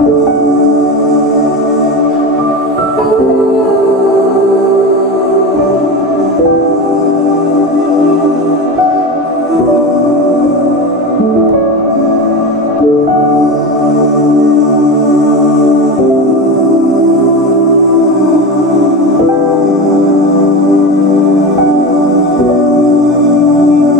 Música